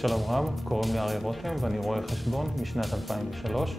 שלום רב, קוראים לי אריה רותם ואני רואה חשבון משנת 2003.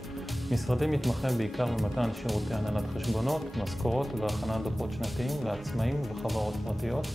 משרדי מתמחה בעיקר במתן שירותי הנהלת חשבונות, משכורות והכנת דוחות שנתיים לעצמאים וחברות פרטיות.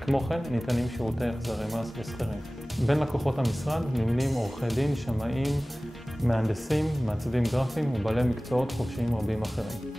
כמו כן, ניתנים שירותי החזרי מס וסחירים. בין לקוחות המשרד נמנים עורכי דין, שמאים, מהנדסים, מעצבים גרפיים ובעלי מקצועות חופשיים רבים אחרים.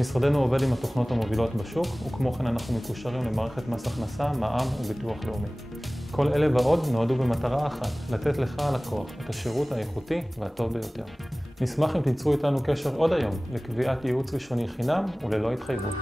משרדנו עובד עם התוכנות המובילות בשוק, וכמו כן אנחנו מקושרים למערכת מס הכנסה, מע"מ וביטוח לאומי. כל אלה ועוד נועדו במטרה אחת, לתת לך, הלקוח, את השירות האיכותי והטוב ביותר. נשמח אם תיצרו איתנו קשר עוד היום לקביעת ייעוץ ראשוני חינם וללא התחייבות.